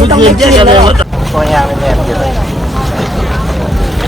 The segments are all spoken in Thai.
นี่ต้องได้กินแล้วตัวยางไม่แน่เก็บเลย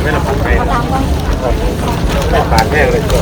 ไม่ลำพูไปไม่ปานแห้งเลยจ้ะ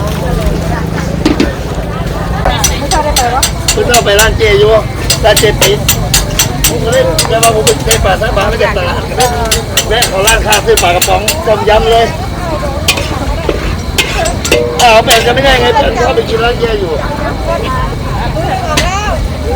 ไม่ชอบได้ไปวะคุณเอาไปร้านเจอยู่ร้านเจปิดผมก็เลยแปลว่าผมไปปลาสายปลาไม่ได้ตลาดแม่ของร้านค้าซื้อปลากระป๋องต้มยำเลยเอาแปลจะไม่ได้ไงเพื่อนเขาไปกินร้านเจอยู่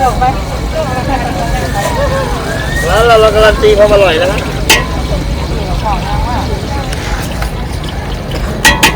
ออกไป แล้วเราเราการันตีความอร่อยนะฮะ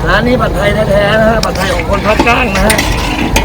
ร้านนี้ผัดไทยแท้ๆนะฮะผัดไทยของคนภาคกลางนะฮะ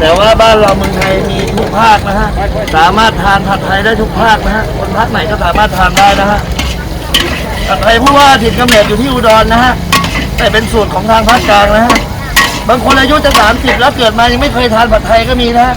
แต่ว่าบ้านเราเมืองไทยมีทุกภาคนะฮะสามารถทานผัดไทยได้ทุกภาคนะฮะคนภาคไหนก็สามารถทานได้นะฮะผัดไทยผู้ว่าถิ่นกำเนิดอยู่ที่อุดรนะฮะแต่เป็นสูตรของทางภาคกลางนะฮะบางคนอายุจะสามสิบแล้วเกิดมายังไม่เคยทานผัดไทยก็มีนะฮะ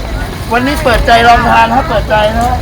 วันนี้เปิดใจลองทานฮะเปิดใจนะฮะ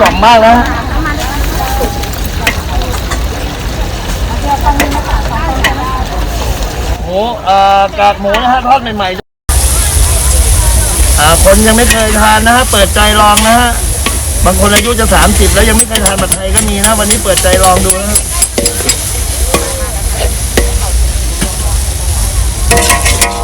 กล่อมมากนะหมูเอ่อกากหมูนะฮะทอดใหม่ๆอ่าคนยังไม่เคยทานนะฮะเปิดใจลองนะฮะบางคนอายุจะสามสิบแล้วยังไม่เคยทานผัดไทยก็มีนะ วันนี้เปิดใจลองดูนะฮะ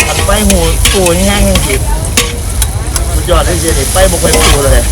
ผัดไปหูปูนี่แห้งแห้งจิบสุดยอดเลยเจ๊ดิไปบุกไปปูเลย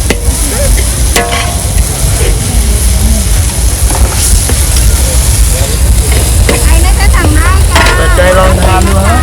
ไอ้นั่นจะสั่งได้จ้า เปิดใจลองทานดูฮะ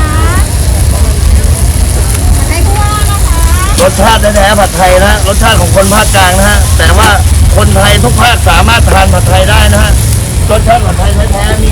ไอ้ผู้ว่านะคะ รส ชาติแท้ๆผัดไทยนะฮะรสชาติของคนภาคกลางนะฮะแต่ว่าคนไทยทุกภาคสามารถทานผัดไทยได้นะฮะรสชาติผัดไทยแท้ๆมี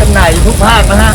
จำหน่ายอยู่ทุกภาคนะฮะ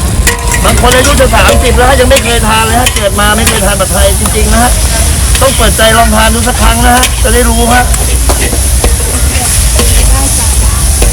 บางคนอายุจะสามสิบแล้วฮะยังไม่เคยทานเลยฮะเกิดมาไม่เคยทานผัดไทยจริงๆนะฮะต้องเปิดใจลองทานดูสักครั้งนะฮะจะได้รู้ฮะ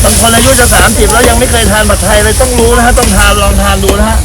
บางคนอายุจะสามสิบแล้วยังไม่เคยทานผัดไทยเลยต้องรู้นะฮะต้องทานลองทานดูนะฮะ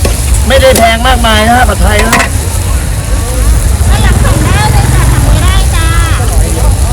ไม่ได้แพงมากมายนะฮะผัดไทยนะฮะ ถ้าอยากสั่งได้เลยค่ะสั่งไว้ได้จ้า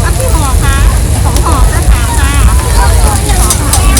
รับที่ห่อคะสองห่อก็สามจ้า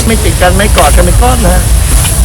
ไม่ติดกันไม่กอดกันเป็นก้อนนะฮะ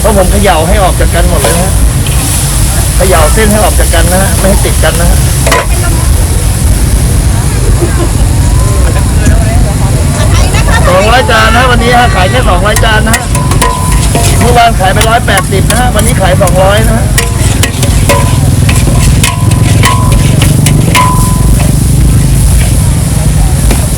เพราะผมเขย่าให้ออกจากกันหมดเลยนะฮะเขย่าเส้นให้ออกจากกันนะฮะไม่ให้ติดกันนะฮะสองร้อยจานนะวันนี้ฮะขายแค่สองร้อยจานนะฮะเมื่อวานขายไปร้อยแปดสิบนะฮะวันนี้ขายสองร้อยนะฮะ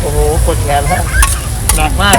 โอ้โห กดแขนฮะหนักมาก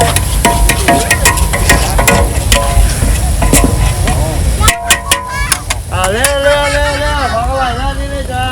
อ่าเร็วเร็วเร็วเร็วของอร่อยร้านนี้เลยจ้า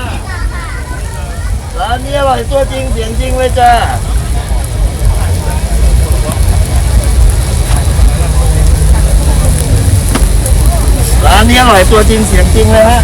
ร้านนี้อร่อยตัวจริงเสียงจริงเลยจ้า ร้า นี้อร่อยตัวจริงเสียงจริงเลยฮะ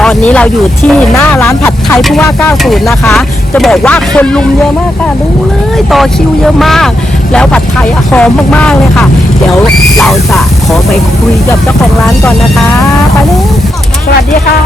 ตอนนี้เราอยู่ที่หน้าร้านผัดไทยผู้ว่า 90 นะคะ จะบอกว่าคนลุมเยอะมากค่ะดูเลยต่อคิวเยอะมาก แล้วผัดไทยอะหอมมากๆเลยค่ะ เดี๋ยวเราจะขอไปคุยกับเจ้าของร้านก่อนนะคะไปเลยสวัสดีค่ะ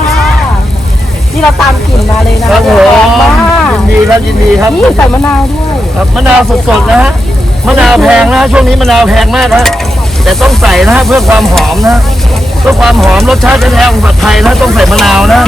นี่เราตามกลิ่นมาเลยนะคคะรับผหอมมมากยินดีครับยินดีครับนี่ใส่มะนาวด้วยครับมะนาวสดๆนะฮะมะนาวแพงนะฮะช่วงนี้มะนาวแพงมากนะฮะแต่ต้องใส่นะฮะเพื่อความหอมนะฮะ เพื่อความหอมรสชาติแท้ๆของผัดไทยนะต้องใส่มะนาวนะ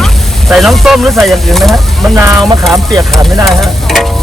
ใส่น้ำส้มหรือใส่อย่างอื่นนะฮะมะนาวมะขามเปียกขาดไม่ได้ฮะ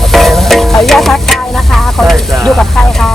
ผัดไทยนะฮะ ขออนุญาตทักทายนะคะขอได้จ้ะ อยู่กับใครคะ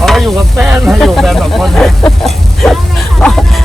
อ๋ออยู่กับแฟนนะอยู่กับแฟนสองคนนะ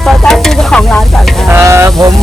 ขอตั้งชื่อเจ้าของร้านก่อนค่ะเอ่อผม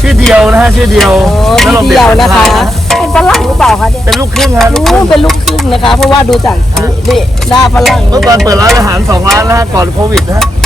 ชื่อเดียวนะฮะชื่อเดียวโอ้แล้วเราพี่เด็กเดียวผัดนะไทคะยนะเป็นฝรั่งหรือเปล่าคะเนี่ยเป็นลูกครึ่งฮะลูกคโอ้รึ่ง เป็นลูกครึ่งนะคะ เพราะว่าดูจากนี่หน้าฝรั่งเมื่อก่อนเปิดร้านอาหารสองร้านนะฮะก่อนโควิดนะฮะค่ะ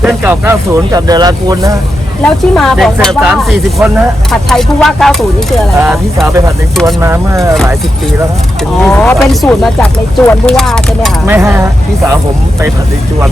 เส้นเก่า 90 กับเดลากูลนะฮะแล้วที่มาขเด็อกงเสิร์ฟคำว่าสามสี่สิบคนนะฮะผัดไทยผู้ว่า 90 นี่คืออะไรอ่าคะพี่สาวไปผัดในจวนมาเมื่อหลายสิบปีแล้วครับเป็นอ๋อยี่สิบปีเป็นสูตรมาจากในจวนผู้ว่าใช่ไหมคะไม่ฮะพี่สาวผมไปผัดในจวน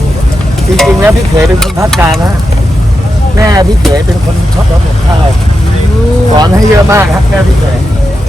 จริงๆแล้วพี่เขยเป็นคนภาคกลางนะฮะแม่พี่เขยเป็นคนชอบทำกับข้าวสอนให้เยอะมากครับแม่พี่เขย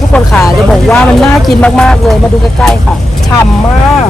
ทุกคนค่ะจะบอกว่ามันน่ากินมากๆเลยมาดูใกล้ๆค่ะฉ่ำมาก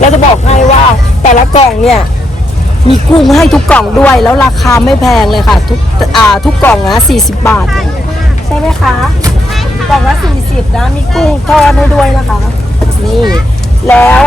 แล้วจะบอกให้ว่าแต่ละกล่องเนี่ย มีกุ้งให้ทุกกล่องด้วย แล้วราคาไม่แพงเลยค่ะ ทุกอ่าทุกกล่องนะ40 บาท ใช่ไหมคะกล่องละ40นะมีกุ้งทอดให้ด้วยนะคะ นี่แล้ว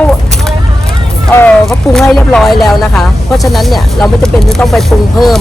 เออเขาปรุงให้เรียบร้อยแล้วนะคะ เพราะฉะนั้นเนี่ยเราไม่จำเป็นจะต้องไปปรุงเพิ่ม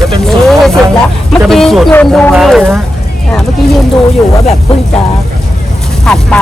จะเป็นสูนี่ตรเสร็จแล้วเมื่อจะเป็นกี้สูตรยืนดูของอร้านยู่เลยนะอ่าเมื่อกี้ยืนดูอยู่ว่าแบบเพิ่งจะผัดไป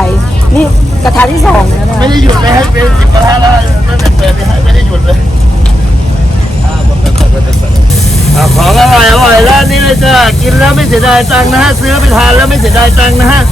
นี่ กระทะที่สองแล้วนะไม่ได้หยุดเลยให้เป็นสิบกระทะแล้วตั้งแต่เปิดเลยฮะไม่ได้หยุดเลยอ่าผมเป็นคนเป็นคนอ่าของอร่อยอร่อยร้านนี้เลยจ้ากินแล้วไม่เสียดายตังค์นะฮะซื้อไปทานแล้วไม่เสียดายตังค์นะฮะ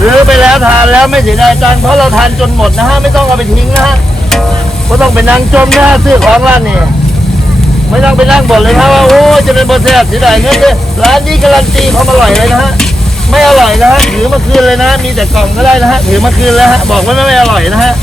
ซื้อไปแล้วทานแล้วไม่เสียดายตังค์เพราะเราทานจนหมดนะฮะไม่ต้องเอาไปทิ้งนะฮะไม่ต้องไปนั่งจมนะฮะซื้อของร้านนี้ไม่ต้องไปนั่งบ่นเลยครับว่าโอ้จะเป็นบะแซ่บเสียดายเงินเลยร้านนี้การันตีความอร่อยเลยนะฮะ ไม่อร่อยนะฮะถือมาคืนเลยนะมีแต่กล่องก็ได้นะฮะถือมาคืนแล้วฮะบอกว่าไม่อร่อยนะฮะ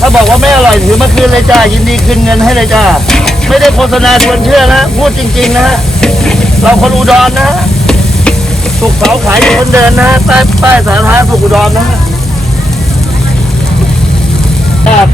ถ้าบอกว่าไม่อร่อยถือมาคืนเลยจ้ายินดีคืนเงินให้เลยจ้าไม่ได้โฆษณาชวนเชื่อนะพูดจริง ๆ นะฮะเราคนอุดรนะฮะสุกเสาขายอยู่คนเดินนะฮะใต้ป้สาธารณสุขอุดรนะฮะครับ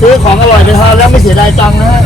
ซื้อของอร่อยไปทานแล้วไม่เสียดายตังค์นะฮะ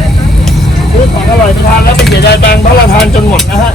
ซื้อของอร่อยไปทานแล้วไม่เสียดายตังค์เพราะเราทานจนหมดนะฮะ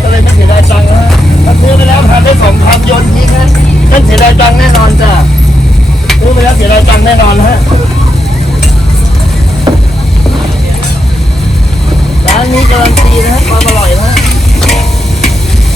ก็เลยไม่เสียดายตังค์นะฮะ ถ้าซื้อไปแล้วทานได้สองคำโยนทิ้งนะนั่นเสียดายตังค์แน่นอนจ้าซื้อไปแล้วเสียดายตังค์แน่นอนฮะร้านนี้การันตีนะฮะความอร่อยนะฮะ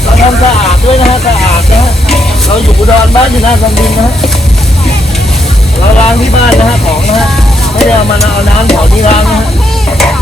เราทำสะอาดด้วยนะฮะสะอาดนะฮะเราอยู่อุดรบ้านอยู่หน้าสันดินนะฮะเราล้างที่บ้านนะฮะของนะฮะไม่ได้เอามาเอาน้ำเผาที่ร้านนะฮะ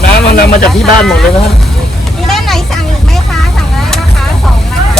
น้ำมันนำมาจากที่บ้านหมดเลยนะฮะ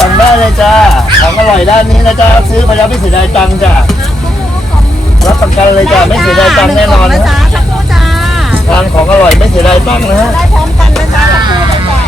สั่งได้เลยจ้าของอร่อยด้านนี้นะจ้าซื้อไปแล้วไม่เสียดายตังค์จ้ารับประกันเลยจ้าไม่เสียดายตังค์แน่นอนนะจ้าฮะสักครู่จ้าทานของอร่อยไม่เสียดายตังค์นะฮะได้พร้อมกันนะจ้าสักครู่เลยจ้า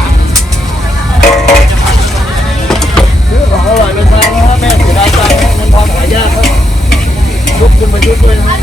ซื้อของอร่อยไปทานนะฮะแม่เสียดายตังค์นะเงินทองหายากครับลุกขึ้นไปชุดด้วยนะฮะ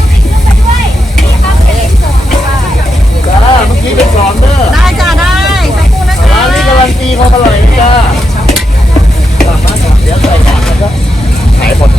จ้าเมื่อกี้เป็นสอนเด้อได้จ้าได้สักครู่นะ ร้า จ้าน นี้การันตีความอร่อยนะจ้าสามารถเดี๋ยวใส่หอมนะครับขายหมด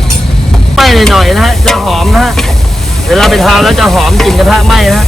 ไหม้หน่อยๆนะฮะจะหอมนะฮะ เวลาไปทานแล้วจะหอมกลิ่นกระทะไหม้นะฮะ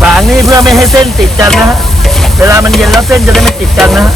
สางนี่เพื่อไม่ให้เส้นติดกันนะฮะ เวลามันเย็นแล้วเส้นจะได้ไม่ติดกันนะฮะ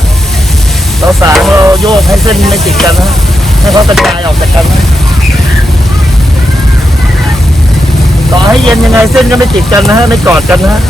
เราสางเราโยกให้เส้นไม่ติดกันนะฮะ ให้เขากระจายออกจากกันนะต่อให้เย็นยังไงเส้นก็ไม่ติดกันนะฮะ ไม่กอดกันนะฮะ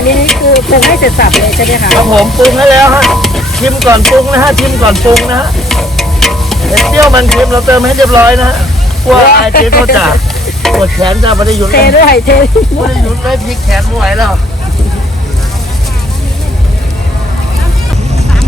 อันนี้คือปรุงให้เสร็จสับเลยใช่ไหมคะครับผมปรุงให้แล้วฮะชิมก่อนปรุงนะฮะชิมก่อนปรุงนะฮะเห็นเปรี้ยวมันเค็มเราเติมให้เรียบร้อยนะฮะกลัวอายเจ๊เขาจับปวดแขนจ้าไม่ได้หยุดเทเลยด้วยเทไม่ได้หยุดเลยพลิกแขนไม่ไหวแล้ว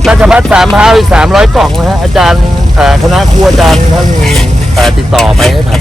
ราชพัฒสามพร้าวอีกสามร้อยกล่องนะฮะอาจารย์เอ่อคณะครูอาจารย์ท่านเอ่อติดต่อไปให้ผัด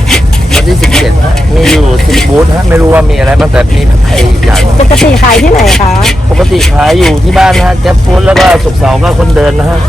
วันที่สิบเจ็ดฮะมีอยู่สิบบูธฮะไม่รู้ว่ามีอะไรบ้างแต่มีผัดไทยอย่างหนึ่งปกติขายที่ไหนคะ ปกติขายอยู่ที่บ้านนะฮะแก๊ปฟู้ดแล้วก็สุกร์เสาร์ก็คนเดินนะฮะ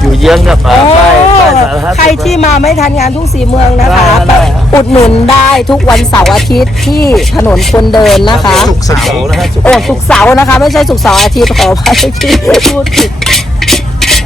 อยู่เยื้องกับอ่าโอ้ป้ายป้ายสาธารณสุข ใครที่มาไม่ทันงานทุ่งสีเมืองนะคะได้ได้ครับอุดหนุนได้ทุกวันเสาร์อาทิตย์ที่ถนนคนเดินนะคะ สุกร์เสาร์นะฮะศุกร์โอ้สุกร์เสาร์นะคะ ไม่ใช่สุกร์เสาร์อาทิตย์ขออภัยที่พูดผิด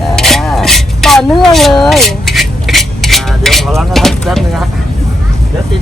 อ่าต่อเนื่องเลย อ่าเดี๋ยวขอล้างกันแป๊บนึงนะฮะเดี๋ยวติด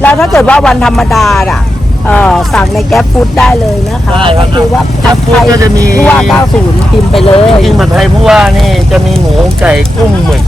แล้วถ้าเกิดว่าวันธรรมดาอะเอ่อสั่งในแก๊ปฟู้ดได้เลยนะคะได้ครัก็บคือว่าแก๊ปฟู้ดก็จะมี ผู้ว่า 90 พิมพ์ไปเลยจริงๆผัดไทยผู้ว่านี่จะมีหมูไก่กุ้งหมึก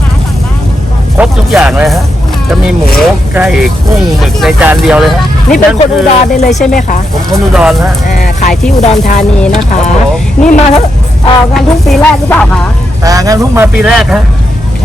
ครบทุกอย่างเลยฮะ จะมีหมูไก่กุ้งหมึกในจานเดียวเลยฮะนี่เป็นคนอุดรได้เลยใช่ไหมคะผมคนอุดรฮะ อ่าขายที่อุดรธานีนะคะ ครับผม นี่มาเท่าเอ่องานทุ่งปีแรกหรือเปล่าคะ อ่างานเพิ่งมาปีแรกฮะ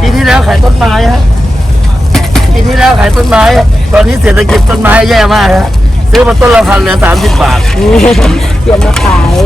ปีที่แล้วขายต้นไม้ฮะ ปีที่แล้วขายต้นไม้ ตอนนี้เศรษฐกิจต้นไม้แย่มากฮะซื้อมาต้นละพันเหลือสามสิบบาทนี่เตรียมมาขาย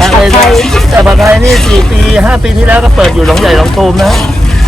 อะไรนะแต่ผัดไทยนี่สี่ปีห้าปีที่แล้วก็เปิดอยู่หนองใหญ่หนองตูมนะฮะ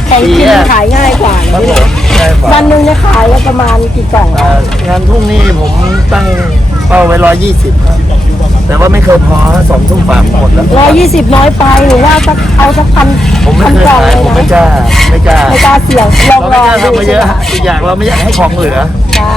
แข่งกินขายง่ายกว่าครันะบพี่ผมใช่ครับวันหนึ่งเนี่ยขายกันประมาณกี่กล่องอ่างานทุ่งนี่ผมตั้ง เป้าไว้ร้อยยี่สิบครับแต่ว่าไม่เคยพอฮะสองทุ่มฝากหมดแล้วร้อยยี่สิบน้อยไปหรือว่าสักเอาสักพันผมไม่พันเคยกล่องขายเลยผมไม่นะกล้าไม่กล้าไม่กล้าเสี่ยงลองเราลไม่องกล้าดูทำมาเยใช่อะไหมฮะอีกอย่างเราไม่อยากให้ของเหลือค่ะ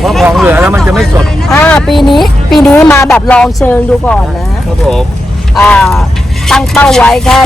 เพราะของเหลือแล้วมันจะไม่สดอ่าปีนี้ปีนี้มาแบบลองเชิงดูก่อนนะครับผมอ่าตั้งเป้าไว้แค่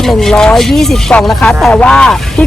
120 กล่องนะคะ แต่ว่า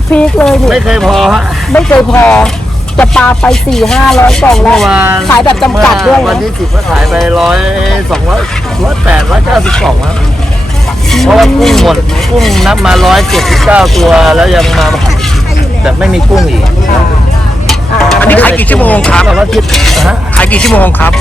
พีคๆเลยนี่ไม่เคยพอฮะไม่เคยพอ จะปาไป4 500กล่องแล้ว เมื่อวานขายแบบจำกัดด้วยเมื่อวันนะที่สิบก็ขายไปร้อยสองร้อยร้อยแปดร้อยเก้าสิบกล่องครับเพราะว่ากุ้งหมดกุ้งนับมาร้อยเจ็ดสิบเก้าตัวแล้วยังมาแต่ไม่มีกุ้งอีกอันนี้ขายกี่ชั่วโมงครับแบบว่าคิดนะฮะขายกี่ชั่วโมงครับ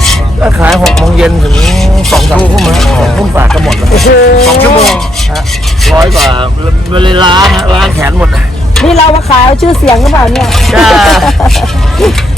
ก็ขายหกโมงเย็นถึงสองสามทุ่มฮะสองทุ่มฝากก็หมดแล้วสองชั่วโมงฮะร้อยกว่าเวลาล้างฮะล้างแขนหมด นี่เรามาขายเอาชื่อเสียงหรือเปล่าเนี่ยจ้า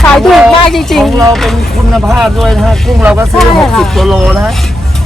ขายถูกมากจริง ของเราเป็นคุณภาพด้วยนะฮะกุ้งเราก็ซื้อ ใช่หค่ะกสิบตัวโลนะฮะ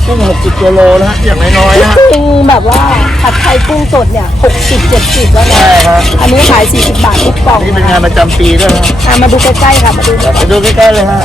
กุ้งหกสิบตัวโลนะฮะอย่างน้อยๆนะฮะ ๆจริงแบบว่าผัดไทยกุ้งสดเนี่ย60 70แล้วนะใช่ครับ อันนี้ขาย 40 บาททุกกล่องนี่เป็นงานประจำปีด้วยนะอะมาดูใกล้ๆค่ะมาดูไปดูใกล้ๆเลยฮะ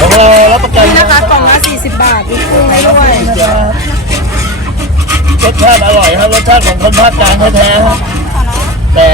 ของเรารับประกันนี่นะคะกล่องละ40 บาทมีกุ้งให้ด้วย รสชาติอร่อยครับรสชาติของคนภาคกลางแท้ๆฮะ แต่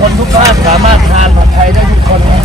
คนทุกภาคสามารถทานผัดไทยได้ทุกคนนะ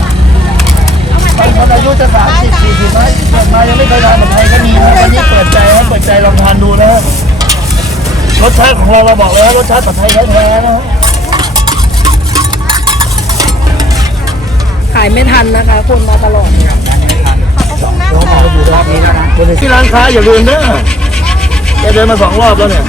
บางคนอายุจะสามสิบสี่สิบไหมเกิดมายังไม่เคยทานผัดไทยก็มีนะวันนี้เปิดใจครับเปิดใจลองทานดูนะฮะรสชาติของเราเราบอกเลยว่ารสชาติผัดไทยแท้ๆนะฮะขายไม่ทันนะคะคนมาตลอดที่ร้านค้าอย่าลืมเด้อแกเดินมาสองรอบแล้วเนี่ย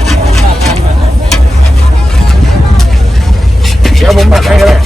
เดี๋ยวผมผัดให้ก็ได้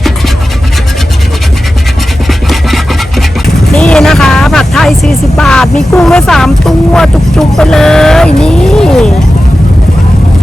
นี่นะคะ ผัดไทย 40 บาท มีกุ้งด้วย3ตัว จุกๆไปเลย นี่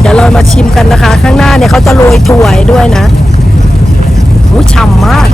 เดี๋ยวเรามาชิมกันนะคะ ข้างหน้าเนี่ยเขาจะโรยถั่วด้วยนะหูฉ่ำมาก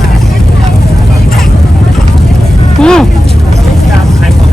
อืม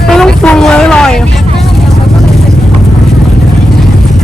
ไม่ต้องปรุงเลยอร่อย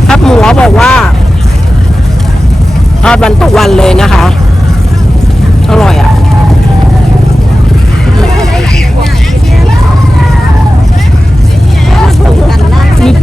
ครับหมูบอกว่าทอดวันต่อวันเลยนะคะ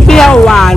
ปรี้ยวหวาน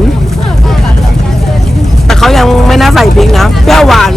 แต่เขายังไม่น่าใส่พริกนะ เปรี้ยวหวาน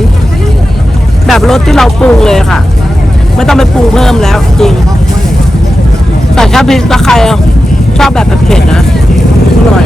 แบบรสที่เราปรุงเลยค่ะ ไม่ต้องไปปรุงเพิ่มแล้วจริง แต่ถ้าพริกตะไคร้ชอบแบบแบบเผ็ดนะอร่อย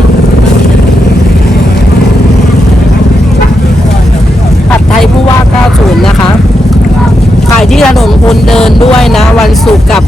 ผัดไทยผู้ว่า 90 นะคะ ขายที่ถนนคนเดินด้วยนะ วันศุกร์กับ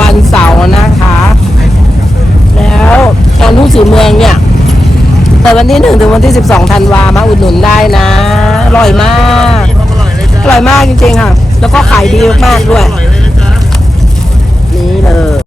วันเสาร์นะคะ แล้วตอนทุ่งสีเมืองเนี่ย ปิดวันที่ 1 ถึงวันที่ 12ธันวามาอุดหนุนได้นะ อร่อยมากอร่อยมากจริงๆค่ะ แล้วก็ขายดีมากด้วย อร่อยเลยนะจ๊ะ นี่เลย